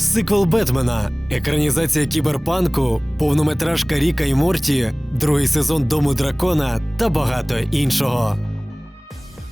Сиквел Бетмена, екранізація кіберпанку, повнометражка Ріка і Морті, другий сезон Дому дракона та багато іншого.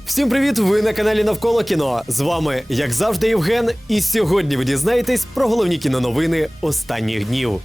Всім привіт! Ви на каналі Навколо кіно. З вами, як завжди, Євген. І сьогодні ви дізнаєтесь про головні кіноновини останніх днів.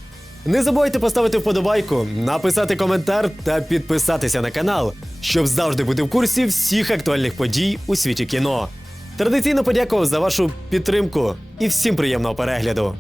Не забувайте поставити вподобайку, написати коментар та підписатися на канал, щоб завжди бути в курсі всіх актуальних подій у світі кіно. Традиційно подякував за вашу підтримку і всім приємного перегляду.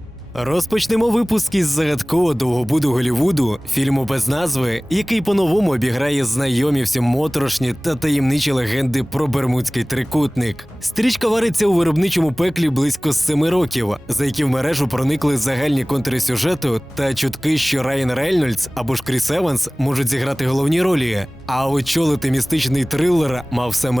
Розпочнемо випуск із загадкового довгобуду Голівуду, фільму без назви, який по-новому обіграє знайомі всім моторошні та таємничі легенди про Бермудський трикутник. Стрічка вариться у виробничому пеклі близько семи років, за які в мережу проникли загальні контури сюжету та чутки, що Райан Рейнольдс або ж Кріс Еванс можуть зіграти головні ролі, а очолити містичний трилер мав Сем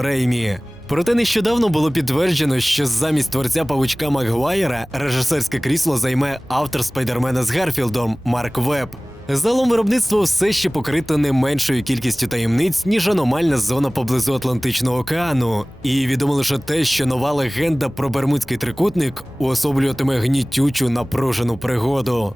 Реймі. Проте нещодавно було підтверджено, що замість творця павучка Макгуайра режисерське крісло займе автор спайдермена з Гарфілдом Марк Веб. Загалом виробництво все ще покрито не меншою кількістю таємниць, ніж аномальна зона поблизу Атлантичного океану. І відомо лише те, що нова легенда про Бермудський трикутник уособлюватиме гнітючу напружену пригоду.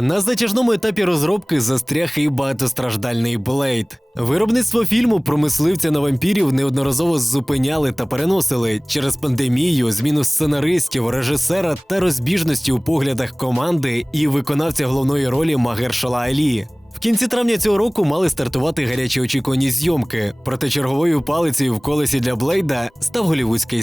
На затяжному етапі розробки застряг і багатостраждальний Блейд. Виробництво фільму про мисливця на вампірів неодноразово зупиняли та переносили через пандемію, зміну сценаристів, режисера та розбіжності у поглядах команди і виконавця головної ролі Магершала Алі. В кінці травня цього року мали стартувати гарячі очікувані зйомки, проте черговою палицею в колесі для Блейда став голівудський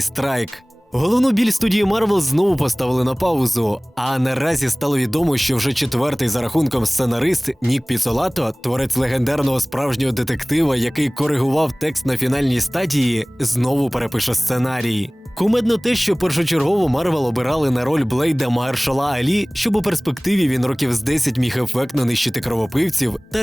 страйк. Головну біль студії Марвел знову поставили на паузу. А наразі стало відомо, що вже четвертий за рахунком сценарист Нік Піцолато, творець легендарного справжнього детектива, який коригував текст на фінальній стадії, знову перепише сценарій. Кумедно те, що першочергово Марвел обирали на роль Блейда Маршала Алі, щоб у перспективі він років з 10 міг ефектно нищити кровопивців та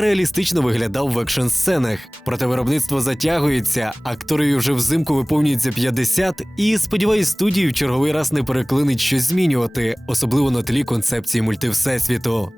реалістично виглядав в екшн сценах. Проте виробництво затягується, акторові вже взимку виповнюється 50, і сподіваюсь, студію в черговий раз не переклинить щось змінювати, особливо на тлі концепції мультивсесвіту.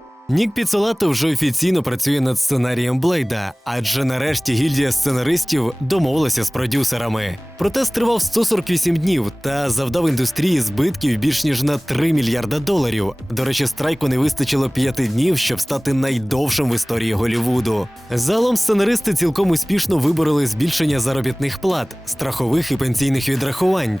Нік Піцолато вже офіційно працює над сценарієм Блейда, адже нарешті гільдія сценаристів домовилася з продюсерами. Протест тривав 148 днів та завдав індустрії збитків більш ніж на 3 мільярда доларів. До речі, страйку не вистачило 5 днів, щоб стати найдовшим в історії Голівуду. Загалом сценаристи цілком успішно вибороли збільшення заробітних плат, страхових і пенсійних відрахувань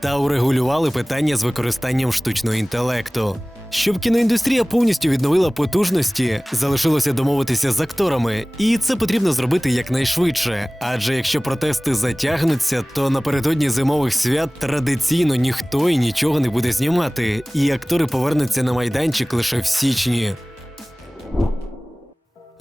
та урегулювали питання з використанням штучного інтелекту. Щоб кіноіндустрія повністю відновила потужності, залишилося домовитися з акторами, і це потрібно зробити якнайшвидше. Адже якщо протести затягнуться, то напередодні зимових свят традиційно ніхто і нічого не буде знімати, і актори повернуться на майданчик лише в січні.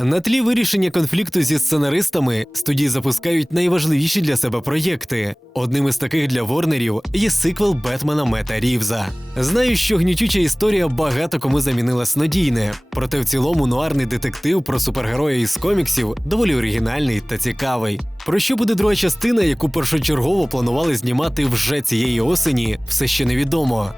На тлі вирішення конфлікту зі сценаристами студії запускають найважливіші для себе проєкти. Одним із таких для Ворнерів є сиквел Бетмена Мета Рівза. Знаю, що гнітюча історія багато кому замінила снодійне, проте в цілому нуарний детектив про супергероя із коміксів доволі оригінальний та цікавий. Про що буде друга частина, яку першочергово планували знімати вже цієї осені, все ще невідомо.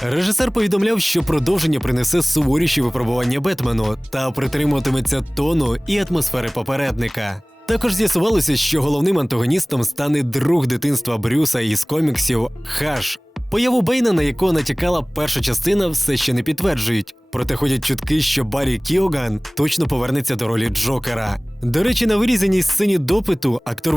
Режисер повідомляв, що продовження принесе суворіші випробування Бетмену та притримуватиметься тону і атмосфери попередника. Також з'ясувалося, що головним антагоністом стане друг дитинства Брюса із коміксів Хаш. Появу Бейна, на якого натякала перша частина, все ще не підтверджують. Проте ходять чутки, що Баррі Кіоган точно повернеться до ролі Джокера. До речі, на вирізаній сцені допиту актор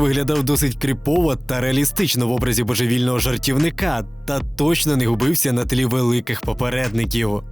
виглядав досить кріпово та реалістично в образі божевільного жартівника, та точно не губився на тлі великих попередників.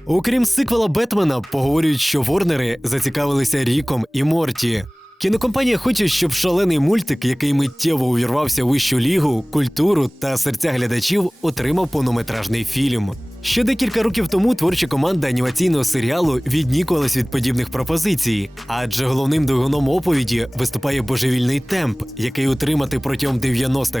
Окрім сиквела Бетмена, поговорюють, що Ворнери зацікавилися Ріком і Морті. Кінокомпанія хоче, щоб шалений мультик, який миттєво увірвався в вищу лігу, культуру та серця глядачів, отримав повнометражний фільм. Ще декілька років тому творча команда анімаційного серіалу віднікувалась від подібних пропозицій, адже головним двигуном оповіді виступає божевільний темп, який утримати протягом 90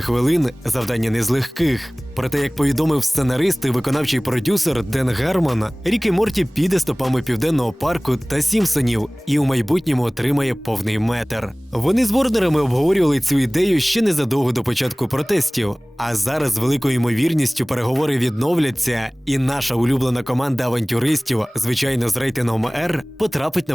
хвилин завдання не з легких. Проте, як повідомив сценарист і виконавчий продюсер Ден Гарман, Рік і Морті піде стопами південного парку та Сімпсонів і у майбутньому отримає повний метр. Вони з Ворнерами обговорювали цю ідею ще незадовго до початку протестів. А зараз з великою ймовірністю переговори відновляться, і наша улюблена команда авантюристів, звичайно з рейтингом R, потрапить на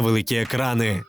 великі екрани.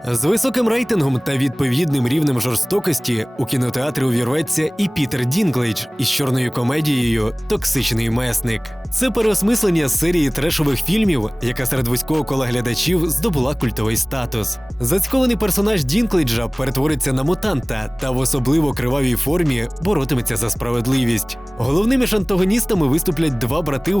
З високим рейтингом та відповідним рівнем жорстокості у кінотеатри увірветься і Пітер Дінклейдж із чорною комедією Токсичний месник. Це переосмислення серії трешових фільмів, яка серед вузького кола глядачів здобула культовий статус. Зацькований персонаж Дінклейджа перетвориться на мутанта та в особливо кривавій формі боротиметься за справедливість. Головними ж антагоністами виступлять два брати у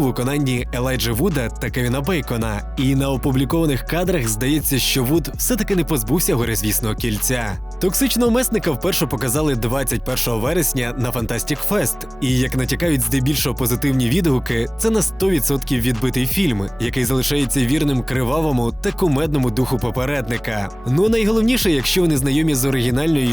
виконанні Елайджа Вуда та Кевіна Бейкона. І на опублікованих кадрах здається, що Вуд все-таки не позбувся горизвісного кільця. Токсичного месника вперше показали 21 вересня на Fantastic Fest. І як натякають здебільшого позитивні відгуки, це на 100% відбитий фільм, який залишається вірним кривавому та кумедному духу попередника. Ну найголовніше, якщо ви не знайомі з оригінальною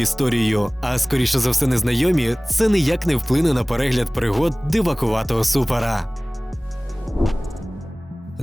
історією, а скоріше за все не знайомі, це ніяк не вплине на перегляд пригод дивакуватого супера.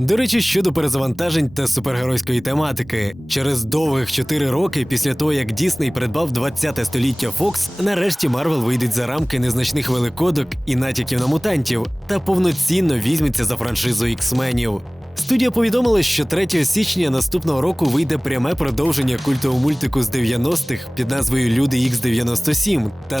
До речі, щодо перезавантажень та супергеройської тематики, через довгих 4 роки після того, як Дісней придбав 20-те століття Фокс, нарешті Марвел вийдуть за рамки незначних великодок і натяків на мутантів та повноцінно візьметься за франшизу X-менів. Студія повідомила, що 3 січня наступного року вийде пряме продовження культового мультику з 90-х під назвою Люди X97, та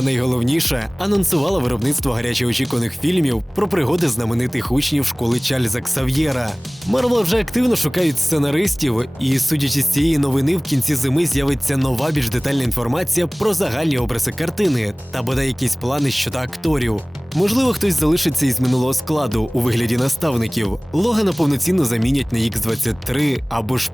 найголовніше анонсувала виробництво гаряче очікуваних фільмів про пригоди знаменитих учнів школи Чарльза Ксав'єра. Марвел вже активно шукають сценаристів, і судячи з цієї новини, в кінці зими з'явиться нова більш детальна інформація про загальні образи картини та бодай якісь плани щодо акторів. Можливо, хтось залишиться із минулого складу у вигляді наставників. Логана повноцінно замінять на X23, або ж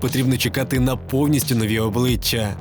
потрібно чекати на повністю нові обличчя.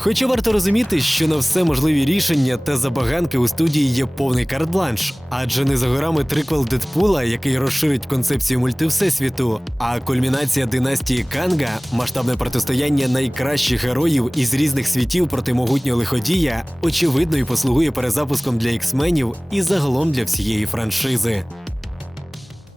Хоча варто розуміти, що на все можливі рішення та забаганки у студії є повний карт-бланш, адже не за горами триквел Дедпула, який розширить концепцію мультивсесвіту, а кульмінація династії Канга, масштабне протистояння найкращих героїв із різних світів проти могутнього лиходія, очевидно і послугує перезапуском для іксменів і загалом для всієї франшизи.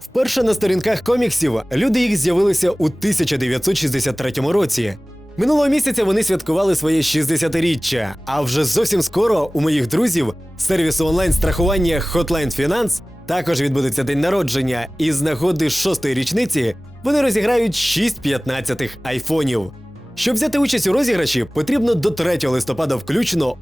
Вперше на сторінках коміксів люди Ікс з'явилися у 1963 році. Минулого місяця вони святкували своє 60-річчя, а вже зовсім скоро у моїх друзів сервісу онлайн страхування Hotline Finance також відбудеться день народження, і з нагоди шостої річниці вони розіграють 6 15 айфонів. Щоб взяти участь у розіграші, потрібно до 3 листопада включно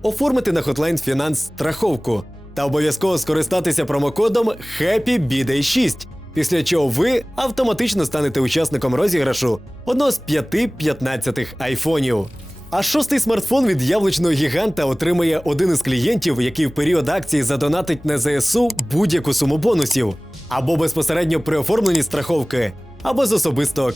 оформити на Hotline Finance страховку та обов'язково скористатися промокодом HAPPYBDAY6, після чого ви автоматично станете учасником розіграшу одного з п'яти 15 айфонів. А шостий смартфон від яблучного гіганта отримає один із клієнтів, який в період акції задонатить на ЗСУ будь-яку суму бонусів, або безпосередньо при оформленні страховки, або з особистого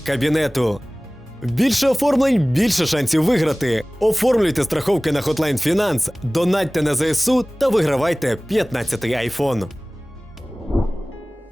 кабінету. Більше оформлень, більше шансів виграти. Оформлюйте страховки на Hotline Finance, донатьте на ЗСУ та вигравайте 15-й айфон.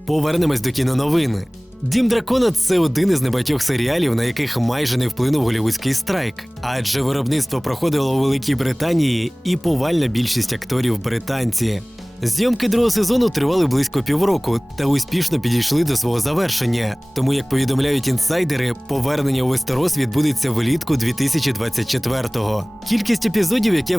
Повернемось до кіноновини. Дім дракона це один із небагатьох серіалів, на яких майже не вплинув голівудський страйк, адже виробництво проходило у Великій Британії і повальна більшість акторів британці. Зйомки другого сезону тривали близько півроку та успішно підійшли до свого завершення. Тому, як повідомляють інсайдери, повернення у Вестерос відбудеться влітку 2024-го. Кількість епізодів, як я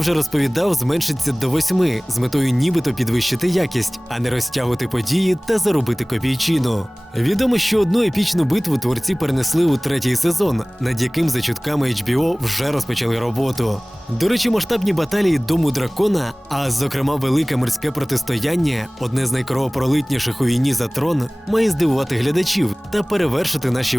вже розповідав, зменшиться до восьми з метою нібито підвищити якість, а не розтягувати події та заробити копійчину. Відомо, що одну епічну битву творці перенесли у третій сезон, над яким за чутками HBO вже розпочали роботу. До речі, масштабні баталії Дому дракона, а зокрема велике морське протистояння, одне з найкровопролитніших у війні за трон, має здивувати глядачів та перевершити наші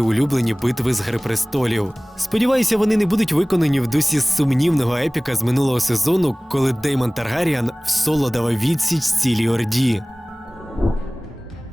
улюблені битви з Гри престолів. Сподіваюся, вони не будуть виконані в дусі сумнівного епіка з минулого сезону, коли Деймон Таргаріан в соло давав відсіч цілій орді.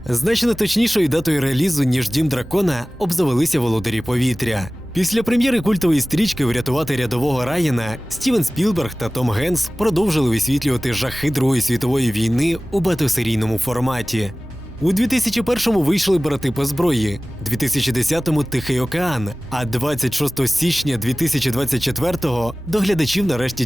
Значно точнішою датою релізу, ніж Дім дракона, обзавелися володарі повітря. Після прем'єри культової стрічки Врятувати рядового Райана Стівен Спілберг та Том Генс продовжили висвітлювати жахи Другої світової війни у багатосерійному форматі. У 2001-му вийшли брати по зброї, 2010-му Тихий океан. А 26 січня 2024-го до глядачів нарешті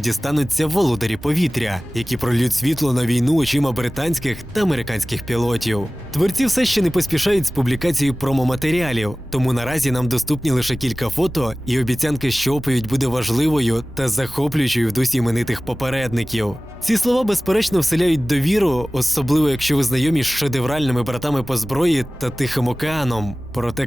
дістануться володарі повітря, які пролють світло на війну очима британських та американських пілотів. Творці все ще не поспішають з публікацією промоматеріалів, тому наразі нам доступні лише кілька фото і обіцянки, що оповідь буде важливою та захоплюючою в дусі іменитих попередників. Ці слова безперечно вселяють довіру, особливо якщо ви знайомі з шедевральними старшими братами по зброї та Тихим океаном. Проте,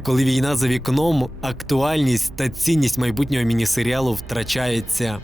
коли війна за вікном, актуальність та цінність майбутнього мінісеріалу втрачається.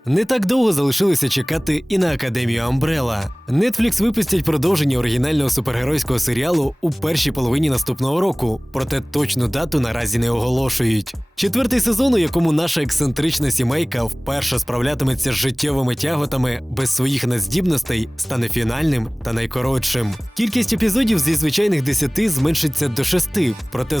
Не так довго залишилося чекати і на академію Амбрела. Netflix випустять продовження оригінального супергеройського серіалу у першій половині наступного року, проте точну дату наразі не оголошують. Четвертий сезон, у якому наша ексцентрична сімейка вперше справлятиметься з життєвими тяготами без своїх надздібностей, стане фінальним та найкоротшим. Кількість епізодів зі звичайних 10 зменшиться до 6, проте,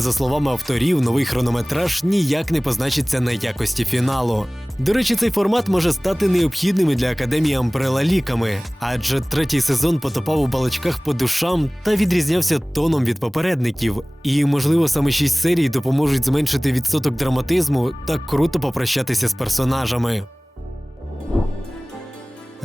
за словами авторів, новий хронометраж ніяк не позначиться на якості фіналу. До речі, цей формат може стати необхідними для академії Амбрела ліками, адже третій сезон потопав у балачках по душам та відрізнявся тоном від попередників. І, можливо, саме шість серій допоможуть зменшити відсоток драматизму та круто попрощатися з персонажами.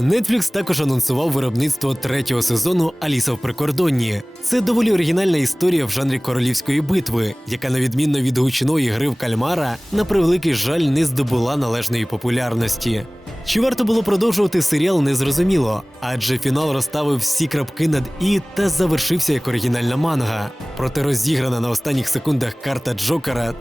Netflix також анонсував виробництво третього сезону Аліса в прикордонні. Це доволі оригінальна історія в жанрі королівської битви, яка, на відмінно від гучної гри в кальмара, на превеликий жаль не здобула належної популярності. Чи варто було продовжувати серіал, незрозуміло, адже фінал розставив всі крапки над і та завершився як оригінальна манга. Проте розіграна на останніх секундах карта Джокера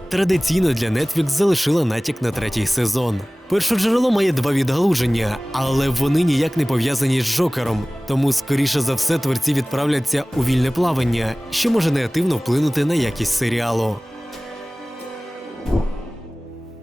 традиційно для Netflix залишила натяк на третій сезон. Першоджерело має два відгалуження, але вони ніяк не пов'язані з Джокером, тому скоріше за все творці відправляться у вільне плавання, що може негативно вплинути на якість серіалу.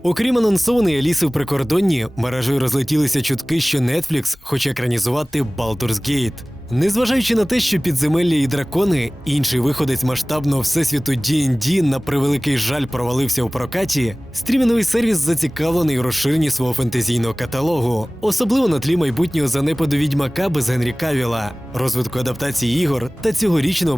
Окрім анонсованої Аліси в прикордонні, мережею розлетілися чутки, що Netflix хоче екранізувати Baldur's Gate. Незважаючи на те, що підземелля і дракони, інший виходець масштабного всесвіту D&D на превеликий жаль провалився у прокаті, стрімінговий сервіс зацікавлений у розширенні свого фентезійного каталогу, особливо на тлі майбутнього занепаду відьмака без Генрі Кавіла, розвитку адаптації ігор та цьогорічного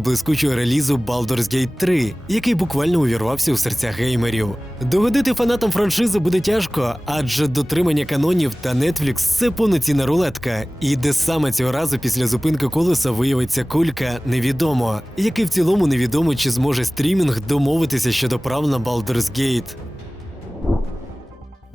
блискучого релізу Baldur's Gate 3, який буквально увірвався у серця геймерів. Догодити фанатам франшизи буде тяжко, адже дотримання канонів та Netflix – це повноцінна рулетка, і де саме цього разу після зупинки колеса виявиться кулька, невідомо, як і в цілому невідомо, чи зможе стрімінг домовитися щодо прав на Baldur's Gate.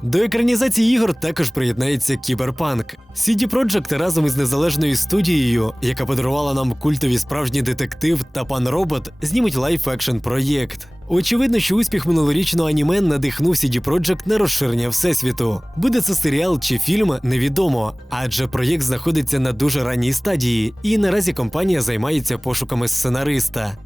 До екранізації ігор також приєднається Кіберпанк. CD Projekt разом із незалежною студією, яка подарувала нам культові справжній детектив та пан робот, знімуть лайф-екшн проєкт. Очевидно, що успіх минулорічного аніме надихнув CD Projekt на розширення всесвіту. Буде це серіал чи фільм, невідомо, адже проєкт знаходиться на дуже ранній стадії, і наразі компанія займається пошуками сценариста.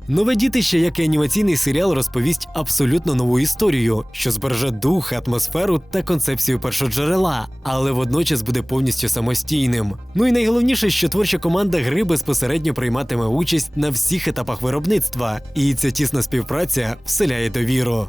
Нове дітище, як і анімаційний серіал, розповість абсолютно нову історію, що збереже дух, атмосферу та концепцію першоджерела, але водночас буде повністю самостійним. Ну і найголовніше, що творча команда гри безпосередньо прийматиме участь на всіх етапах виробництва, і ця тісна співпраця вселяє довіру.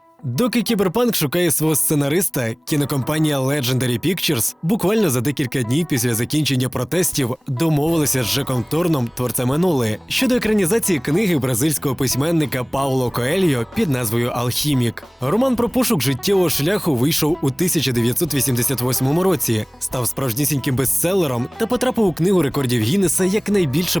Доки Кіберпанк шукає свого сценариста, кінокомпанія Legendary Pictures буквально за декілька днів після закінчення протестів домовилася з Жеком Торном, творцем Еноли, щодо екранізації книги бразильського письменника Пауло Коельо під назвою Алхімік. Роман про пошук життєвого шляху вийшов у 1988 році, став справжнісіньким бестселером та потрапив у книгу рекордів Гіннеса як найбільше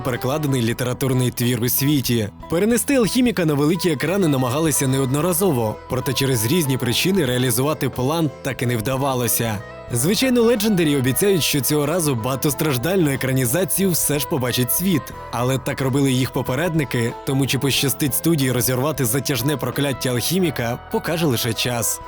перекладений літературний твір у світі. Перенести алхіміка на великі екрани намагалися неодноразово, проте через різні причини реалізувати план так і не вдавалося. Звичайно, легендарі обіцяють, що цього разу багатостраждальну екранізацію все ж побачить світ, але так робили їх попередники, тому чи пощастить студії розірвати затяжне прокляття алхіміка, покаже лише час.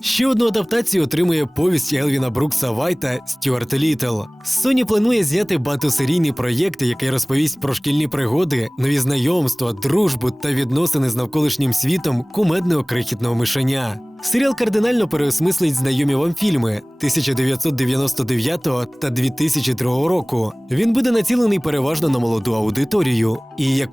Ще одну адаптацію отримує повість Елвіна Брукса Вайта Стюарт Літл. Соні планує зняти багатосерійний проєкт, який розповість про шкільні пригоди, нові знайомства, дружбу та відносини з навколишнім світом кумедного крихітного мишеня. Серіал кардинально переосмислить знайомі вам фільми 1999 та 2002 року. Він буде націлений переважно на молоду аудиторію. І як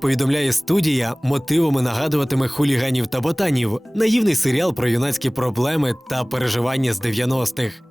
повідомляє студія, мотивами нагадуватиме хуліганів та ботанів, наївний серіал про юнацькі проблеми та переживання з 90-х.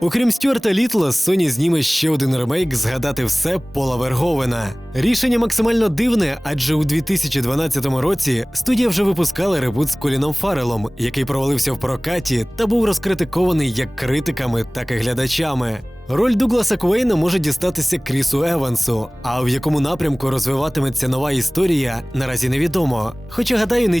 Окрім Стюарта Літла, Sony зніме ще один ремейк згадати все Пола Верговена. Рішення максимально дивне, адже у 2012 році студія вже випускала ребут з Коліном Фарелом, який провалився в прокаті та був розкритикований як критиками, так і глядачами. Роль Дугласа Куейна може дістатися Крісу Евансу, а в якому напрямку розвиватиметься нова історія, наразі невідомо. Хоча гадаю, не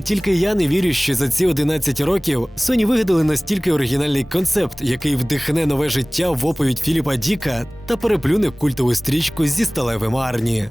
тільки я не вірю, що за ці 11 років Sony вигадали настільки оригінальний концепт, який вдихне нове життя в оповідь Філіпа Діка та переплюне культову стрічку зі сталевим Арні.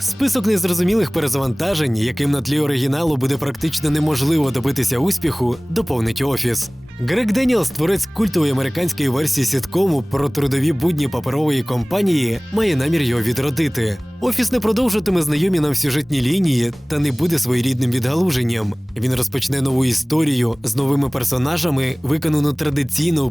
Список незрозумілих перезавантажень, яким на тлі оригіналу буде практично неможливо добитися успіху, доповнить офіс. Грег Деніелс, творець культової американської версії сіткому про трудові будні паперової компанії, має намір його відродити. Офіс не продовжуватиме знайомі нам сюжетні лінії та не буде своєрідним відгалуженням. Він розпочне нову історію з новими персонажами, виконану традиційно у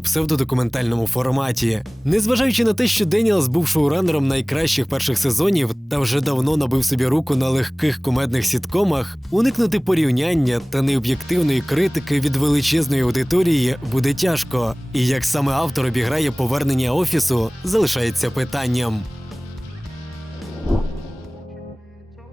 псевдодокументальному форматі. Незважаючи на те, що Деніелс був шоуранером найкращих перших сезонів та вже давно набив собі руку на легких кумедних сіткомах, уникнути порівняння та необ'єктивної критики від величезної аудиторії буде тяжко. І як саме автор обіграє повернення офісу, залишається питанням.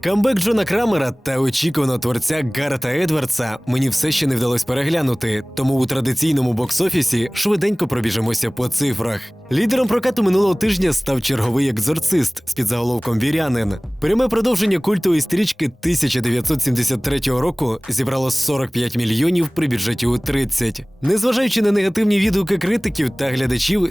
Камбек Джона Крамера та очікуваного творця Гарета Едвардса мені все ще не вдалося переглянути, тому у традиційному бокс-офісі швиденько пробіжимося по цифрах. Лідером прокату минулого тижня став черговий екзорцист з підзаголовком Вірянин. Пряме продовження культової стрічки 1973 року зібрало 45 мільйонів при бюджеті у 30. Незважаючи на негативні відгуки критиків та глядачів,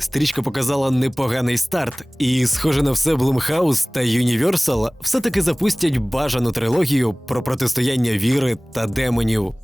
стрічка показала непоганий старт. І, схоже на все, Блумхаус та Юніверсал все-таки запустять бажану трилогію про протистояння віри та демонів.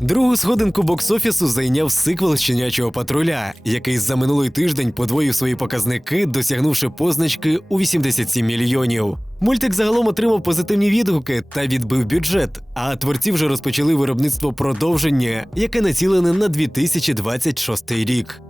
Другу сходинку бокс-офісу зайняв сиквел щенячого патруля, який за минулий тиждень подвоїв свої показники, досягнувши позначки у 87 мільйонів. Мультик загалом отримав позитивні відгуки та відбив бюджет. А творці вже розпочали виробництво продовження, яке націлене на 2026 рік.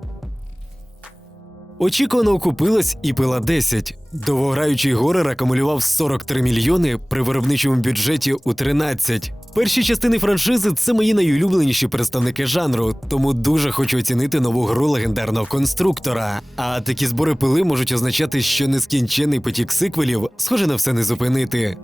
Очікувано окупилась і пила 10. Довгограючий горор акумулював 43 мільйони при виробничому бюджеті у 13. Перші частини франшизи це мої найулюбленіші представники жанру, тому дуже хочу оцінити нову гру легендарного конструктора. А такі збори пили можуть означати, що нескінчений потік сиквелів схоже на все не зупинити.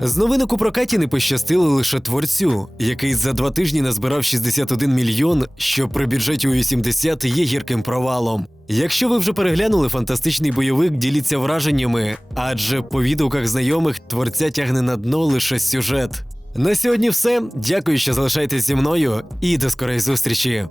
З новинок у прокаті не пощастило лише творцю, який за два тижні назбирав 61 мільйон, що при бюджеті у 80 є гірким провалом. Якщо ви вже переглянули фантастичний бойовик, діліться враженнями, адже по відгуках знайомих творця тягне на дно лише сюжет. На сьогодні все. Дякую, що залишаєтесь зі мною, і до скорої зустрічі.